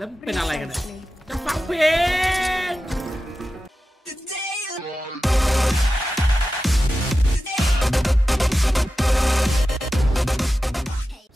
แล้วเป็นอะไรกันเนี่ยจะฟังเพลง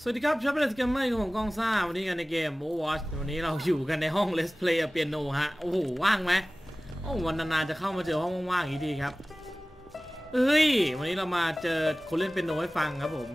สวัสดีครับชอบ Badness Gamer ของผมกองซ่า วันนี้กันในเกม Overwatch วันนี้เราอยู่กันในห้อง Let's Play a Piano ฮะ โอ้โห ว่างไหมโอ้วันนานๆจะเข้ามาเจอห้องว่างๆอย่างนี้ดีครับ เอ้ย วันนี้เรามาเจอคนเล่นเปียโนให้ฟังครับผม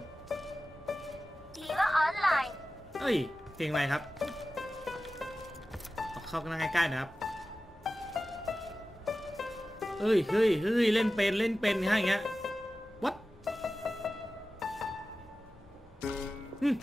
ดีว่าออนไลน์เอ้ยเพลงอะไรครับ เอาเข้ากันใกล้ๆหนะครับเอ้ยเฮ้ยเฮ้ยเล่นเป็นเล่นเป็นฮะอย่างเงี้ยวัด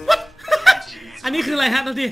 วัดอันนี้คืออะไรฮะตัวที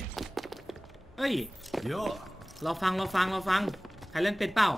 เอ้ย Yo, เราฟังเราฟังเราฟังใครเล่นเป็นเป้า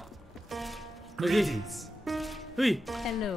ดูสิ greetings. เฮ้ย Hello.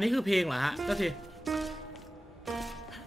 นนี้คือเพลงเหรอฮะก็ที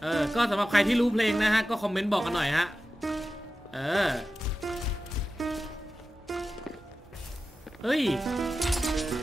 เออ ก็สำหรับใครที่รู้เพลงนะฮะ ก็คอมเมนต์บอกกันหน่อยฮะ เออ เฮ้ย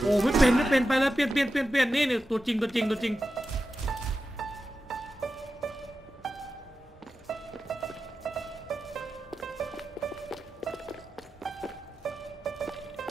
โอ้ไม่เป็นไม่เป็นไปแล้วเปลี่ยนเปลี่ยนเปลี่ยนเปลี่ยนนี่นี่ตัวจริงตัวจริงตัวจริง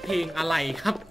เพลงอะไรครับ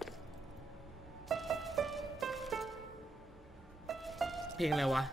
เพลงอะไรวะ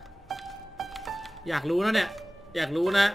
อยากรู้นะเนี่ย อยากรู้นะ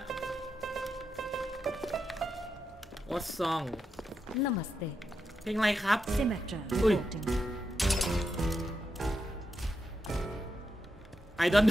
What song Namaste. เพลงอะไรครับ Symmetra Ui. reporting. I don't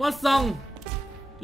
What song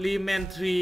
l e m a n t r e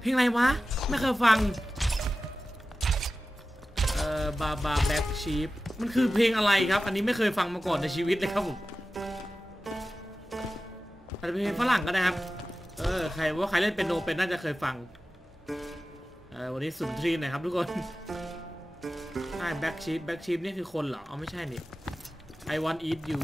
เพลงอะไรวะ ไม่เคยฟัง เอ่อ Baa Baa Black Sheep มันคือเพลงอะไรครับ อันนี้ไม่เคยฟังมาก่อนในชีวิตเลยครับผม อาจจะเป็นเพลงฝรั่งก็ได้ครับ เออ ใครว่าใครเล่นเปียโนเป็นน่าจะเคยฟัง เออ วันนี้สุนทรีหน่อยครับทุกคนใช่ Black Sheep Black Sheep นี่คือคนเหรอ เอาไม่ใช่นี่ I want eat you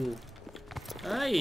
เอ้ย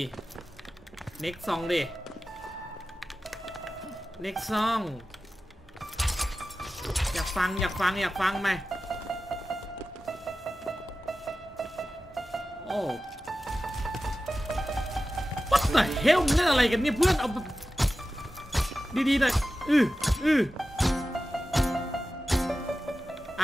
next song ดิ next song อยากฟังอยากฟังอยากฟังไหมโอ้ What the hell มันเล่นอะไรกันเนี่ยเพื่อนเอาแบบดีๆหน่อยอืออือ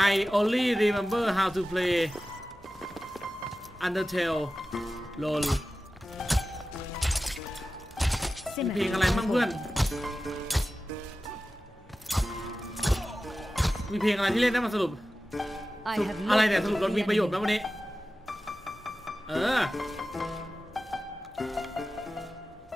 I only remember how to play Undertale LOL มีเพลงอะไรบ้างเพื่อน มีเพลงอะไรที่เล่นได้มาสรุป I สรุป have อะไรเนี่ยส located รุปเรา the มีประโยชน์ไหม enemy. วันนี้ เออเ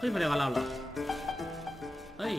ฮ้ยมาเดียวกับเราเหรอ เฮ้ย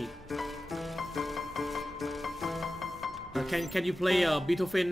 can can you play a Beethoven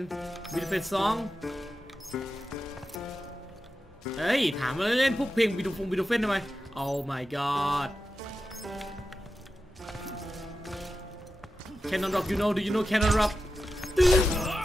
Beethoven song เฮ้ย ถามมาเล่นพวกเพลง Beethoven Beethoven ทำไม Oh my god Canon Rock you know do you know Canon Rock ตื้อ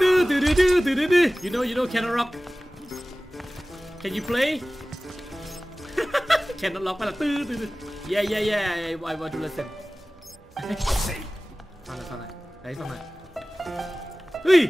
ตื้อตื้อตื้อตื้อตื้อ you know you know Canon Rock Can you play Canon Rock ไปละตื้อตื้อ yeah yeah yeah I want to listen ฟังหน่อยฟังหน่อยไหนฟังหน่อยเฮ้ย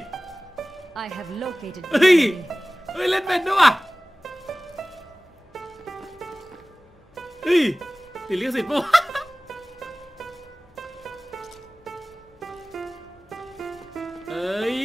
I have located the Hey! enemy. เฮ้ยเล่นเป็นด้วยว่ะเฮ้ยติดลิขสิทธิ์ปะวะเอ้ย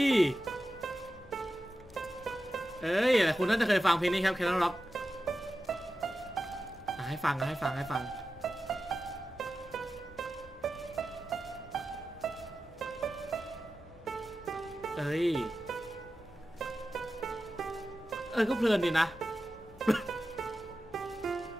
เอ้ยแต่คุณน่าจะเคยฟังเพลงนี้ครับ Canon Rock อะให้ฟังนะให้ฟังให้ฟัง เอ้ย เออก็เพลินดีนะ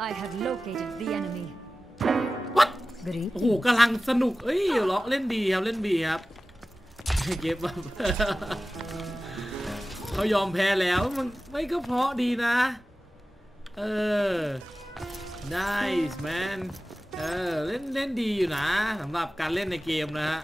I have located the enemy. What? Great. โอ้โหกำลังสนุก เอ้ยล็อกเล่นดีครับ เล่นดีครับเก็บแบบเขายอมแพ้แล้ว มันไม่ก็เพราะดีนะ เออ nice man เออ เล่นเล่นดีอยู่นะสำหรับการเล่นในเกมนะฮะ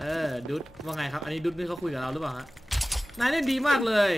เออดุดว่าไงครับ อันนี้ดุดนี่เขาคุยกับเราหรือเปล่าฮะนายเล่นดีมากเลย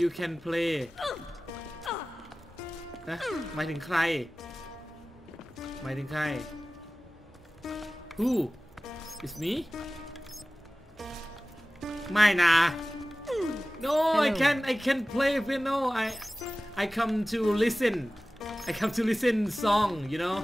you can play นะหมายถึงใคร หมายถึงใคร Who is me ไม่นะ No I Hello. can I can play piano I I come to listen I come to listen song you know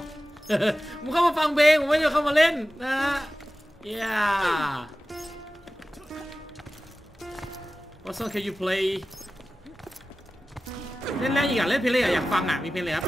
ผมเข้ามาฟังเพลงผมไม่ได้เข้ามาเล่นนะฮะ yeah What song can you play เล่นแรกอีกอะเล่นเพลงอะไรอะอยากฟังอะมีเพลงอะไรครับ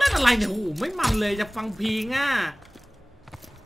นั่นอะไรเนี่ยโอ้โหไม่มันเลยจะฟังเพลงอะ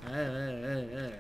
เออเออเออเออ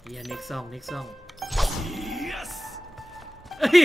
เฮีย next song next song yes เอ้ย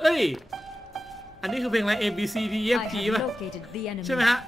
เอ้ย อันนี้คือเพลงอะไร A B C D E I F G have ป่ะ located the enemy. ใช่ไหมฮะ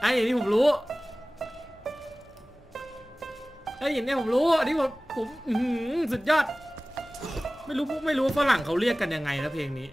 ไอ้อย่างนี้ผมรู้ไอ้อย่างนี้ผมรู้อันนี้ผมผมอื้อหือสุดยอด ไม่รู้ไม่รู้ว่าฝรั่งเขาเรียกกันยังไงนะเพลงนี้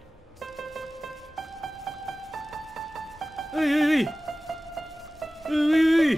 เฮ้ยเฮ้ยเฮ้ยเฮ้ยเฮ้ย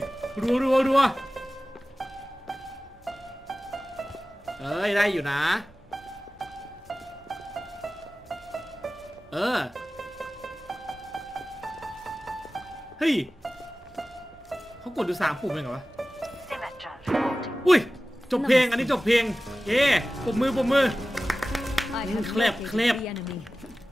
รัวรัวรัวเอ้ยได้อยู่นะ เออ เฮ้ยเขากดดูสามปุ่มเองเหรอวะ Symmetra reporting. อุ้ยจบเพลงอันนี้จบเพลงเย้ปมมือปมมือ I Mm, have clap, located clap. the enemy.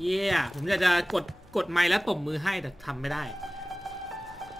เย้ผมอยากจะกดกดไมค์แล้วตบมือให้แต่ทำไม่ได้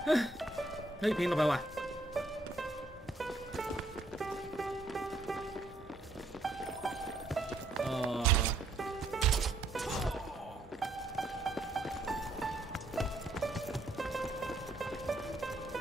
เฮ้ยเฮ้ยเพลงต่อไปว่ะ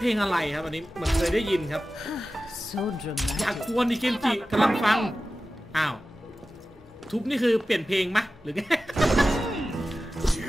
เพลงอะไรครับอันนี้เหมันเคยได้ยินครับ So อยาก dramatic. กวนดิเกมจิกำลังฟัง อ้าว ทุบนี่คือเปลี่ยนเพลงมะหรือไง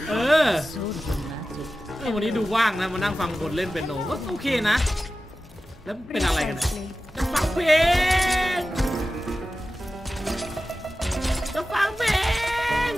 เออ So dramatic. เออวันนี้ดูว่างนะมานั่งฟังคนเล่นเป็นโนก็โอเคนะ แล้วเป็นอะไรกันเนี่ย Precisely. จะฟังเพลงจะฟังเพลง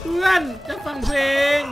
เพื่อนจะฟังเพลง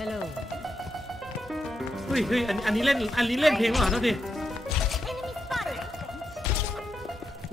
Hello. เฮ้ยเฮ้ยอันนี้อันนี้เล่นอันนี้เล่นเพลงเหรอเท่าที Enemy spotted.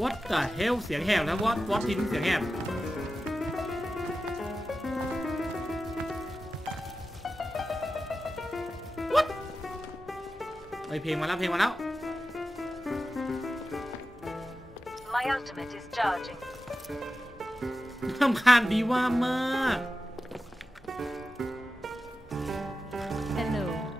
What the hell เสียงแหบนะ What What ทิ้งเสียงแหบ What เฮ้ยเพลงมาแล้วเพลงมาแล้ว My ultimate is charging. ทำคาญดีว่ามาก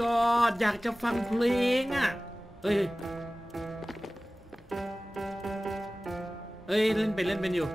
god อยากจะฟังเพลงอะ เฮ้ย เฮ้ย เล่นเป็นเล่นเป็นอยู่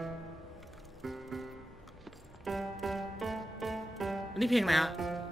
อันนี้เพลงอะไรฮะ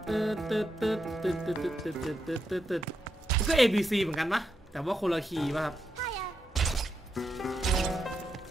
ตึ๊ดตึ๊ดตึ๊ดตึ๊ดตึ๊ดตึ๊ดตึ๊ดตึ๊ดตึ๊ดตึ๊ดตึ๊ดก็ A B C เหมือนกันปะแต่ว่าคนละคีย์ป่ะครับ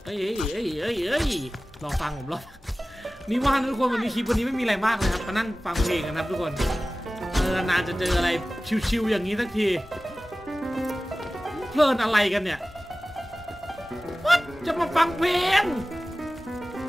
เอ้ยเอ้ยเอ้ยเอ้ยเอ้ยลองฟังผมลองฟังนี่ว่านทุกคนวันนี้คลิปวันนี้ไม่มีอะไรมากเลยครับมานั่งฟังเพลงกันครับทุกคน ออนานจะเจออะไรชิวๆอย่างนี้สักที เพลินอะไรกันเนี่ย What? จะมาฟังเพลง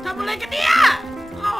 ทำอะไรกันเนี่ยโอ้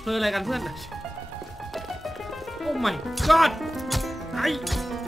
เพลินอะไรกันเพื่อนโอ้ my god ไอ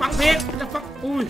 ฟังเพลงจะฟังอุ้ย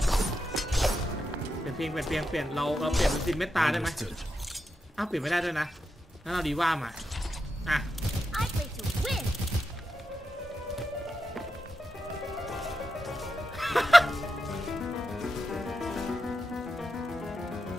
เปลี่ยนเพลงเปลี่ยนเพลงเปลี่ยนเราเราเปลี่ยนเป็นซินเมตตาได้ไหมอ้าวเปลี่ยนไม่ได้ด้วยนะงั้นเราดีว่ามาอะ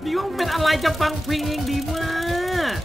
ดีว่าเป็นอะไรจะฟังเพลงดีมาก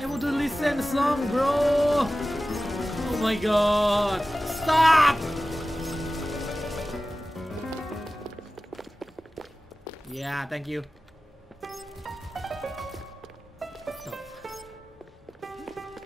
I want to listen song bro Oh my god Stop Yeah thank you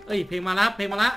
เอ้ยเพลงมาละเพลงมาละ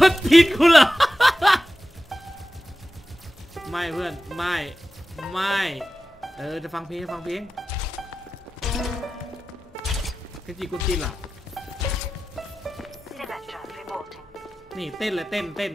กดผิดกูเหรอ ไม่เพื่อน ไม่ ไม่ เออ จะฟังเพลงฟังเพลงเพลงจีกูกินเหรอนี่เต้นเลยเต้นเต้น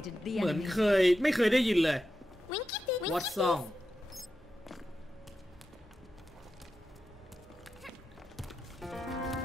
eliminated the เหมือน enemy. เคยไม่เคยได้ยินเลย Winky Pig. What song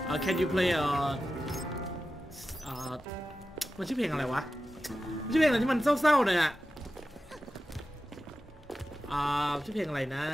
uh, Can you play uh, uh, มันชื่อเพลงอะไรวะมันชื่อเพลงอะไรที่มันเศร้าๆหน่อยอะอ่าชื่อเพลงอะไรนะ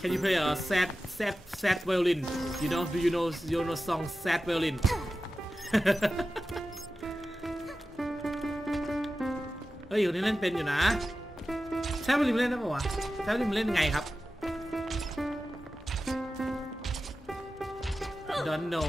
Can you play a sad sad sad violin you know do you know you know song sad violin เฮ้ยคนนี้เล่นเป็นอยู่นะแซดวิลินเล่นได้ปะวะแซดวิลินเล่นไงครับ don't know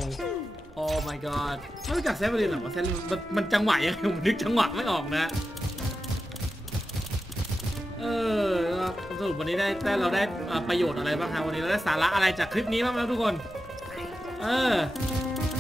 oh my god ไม่รู้จักแซดวิลินหรอวะแซมันมันจังหวะยังไงผมนึกจังหวะไม่ออกนะ เออสรุปวันนี้ได้ได้เราได้ประโยชน์อะไรบ้างครับวันนี้เราได้สาระอะไรจากคลิปนี้บ้างไหมครับทุกคน เออ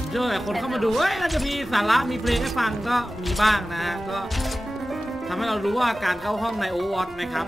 เชื่อหลายคนเข้ามาดูเอ้ยเราจะมีสาระมีเพลงให้ฟังก็มีบ้างนะฮะก็ำให้เรารู้ว่าการเข้าห้องใน Overwatch นะครับ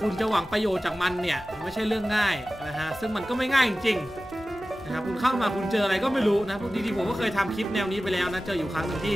คุณจะหวังประโยชน์จากมันเนี่ยไม่ใช่เรื่องง่ายนะฮะซึ่งมันก็ไม่ง่ายจริงๆนะครับคุณเข้ามาคุณเจออะไรก็ไม่รู้นะจริงๆผมก็เคยทำคลิปแนวนี้ไปแล้วนะเจออยู่ครั้งหนึ่งที่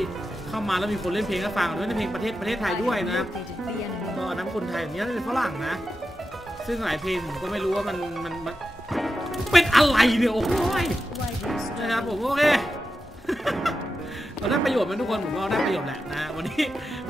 เข้ามาแล้วมีคนเล่นเพลงให้ฟังด้วยเล่นเพลงประเทศประเทศไทยด้วยนะครับก็อันนั้นคนไทยอันนี้เป็นฝรั่งนะ ซึ่งหลายเพลงผมก็ไม่รู้ว่ามันมันเป็นอะไรเนี่ยโอ้ยนะครับผมโอเค เราได้ประโยชน์ไหมทุกคนผมว่าเราได้ประโยชน์แหละนะวันนี้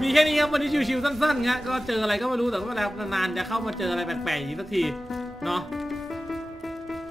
มีแค่นี้ครับวันนี้ชิวๆสั้นๆครับก็เจออะไรก็ไม่รู้แต่ก็เวลานานๆจะเข้ามาเจออะไรแปลกๆอย่างนี้สักทีเนาะ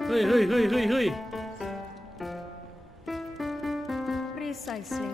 เฮ้ยเฮ้ยเฮ้ยเฮ้ยเฮ้ย Precisely.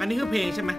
อันนี้คือเพลงใช่ไหม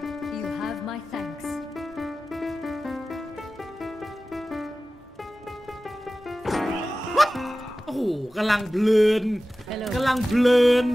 กำลังเพลิน Hello. กำลังเพลิน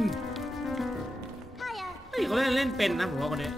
Hiya. เฮ้ยเขาเล่นเล่นเป็นนะผมว่าคนนี้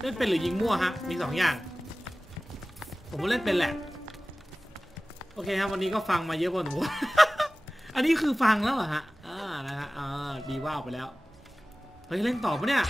เล่นเป็นหรือยิงมั่วฮะมีสองอย่าง ผมก็เล่นเป็นแหละโอเคครับวันนี้ก็ฟังมาเยอะพอสมควรอันนี้คือฟังแล้วเหรอฮะอ่านะฮะอ่าดีว่าวไปแล้วเฮ้ยเล่นต่อปะเนี่ย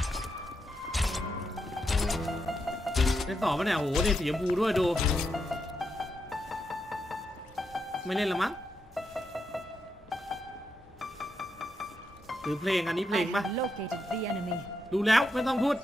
เล่นต่อปะเนี่ยโอ้โหเนี่ยสีชมพูด้วยดู ไม่เล่นละมั้งหรือเพลงอันนี้เพลง I ปะ have located the enemy. ดูแล้วไม่ต้องพูด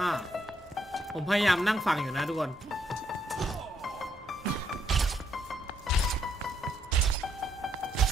อ่า ผมพยายามนั่งฟังอยู่นะทุกคน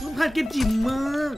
ลุงพันเกมจิ๋มมาก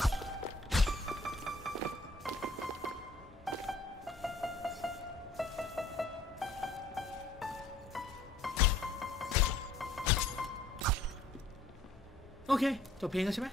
จบเพลงแล้วใช่ไหม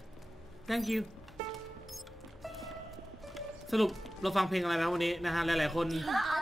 thank you สรุปเราฟังเพลงอะไรแล้ววันนี้นะฮะหลายๆคน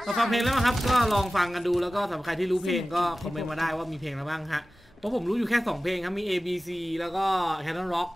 เราฟังเพลงแล้วนะครับ ก็ลองฟังกันดูแล้วก็สำหรับใครที่รู้เพลงก็คอมเมนต์มาได้ว่ามีเพลงอะไรบ้างฮะเพราะผมรู้อยู่แค่ 2 เพลงครับมี A B C แล้วก็ Canon Rock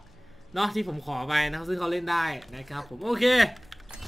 เนาะที่ผมขอไปนะครับซึ่งเขาเล่นได้นะครับผมโอเค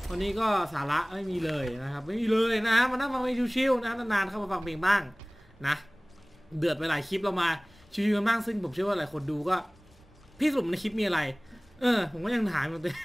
วันนี้ก็สาระไม่มีเลยนะครับไม่มีเลยนะฮะมานั่งฟังเพลงชิวๆนะนานๆเข้ามาฟังเพลงบ้างนะ เดือดไปหลายคลิปเรามาชิวๆกันบ้างซึ่งผมเชื่อว่าหลายคนดูก็ พี่สรุปในคลิปมีอะไร เออ ผมก็ยังถามอยู่เลย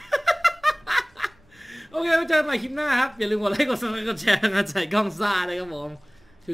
โอเคไว้เจอกันใหม่คลิปหน้าครับ อย่าลืมกดไลค์กด subscribe กดแชร์กดใส่กล้องซ่าเลยครับผม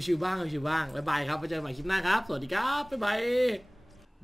ชิวๆบ้างชิวๆบ้างบ๊ายบายครับไว้เจอกันใหม่คลิปหน้าครับ สวัสดีครับบ๊ายบาย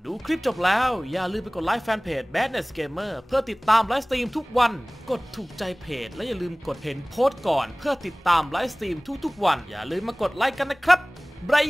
ดูคลิปจบแล้ว อย่าลืมไปกดไลค์แฟนเพจ Badness Gamer เพื่อติดตามไลฟ์สตรีมทุกวัน กดถูกใจเพจ และอย่าลืมกดเห็นโพสต์ก่อน เพื่อติดตามไลฟ์สตรีมทุกๆวัน อย่าลืมมากดไลค์กันนะครับบาย